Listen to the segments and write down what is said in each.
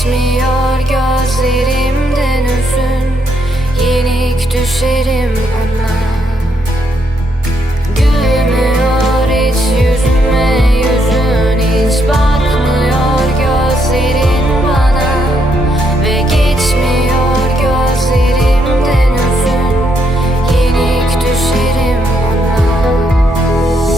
geçmiyor gözlerimden üzün. Yenik düşerim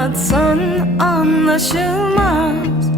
anlatsan anlaşılmaz.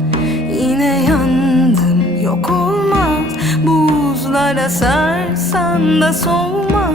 Yine yandım yok olmaz. Buzlara sarsan da solmaz.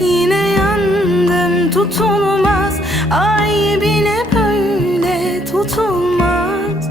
Yine yandım tutulmaz. Ay bile böyle tutulmaz.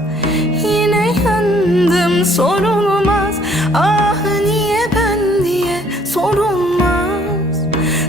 Yine yandım sorulmaz. Ah niye ben diye sorulmaz.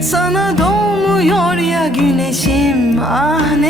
Sana doğmuyor ya güneşim. Ah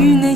与你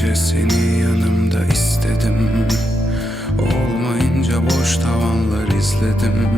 gece seni yanımda istedim. Olmayınca boş tavanlar izledim.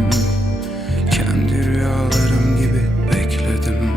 Kendi rüyalarım gibi bekledim.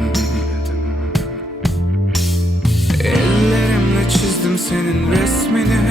Ellerimle çizdim senin resmini.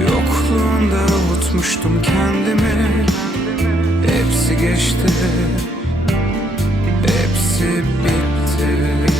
Yokluğunda avutmuştum kendimi. Hepsi geçti. Hepsi bitti.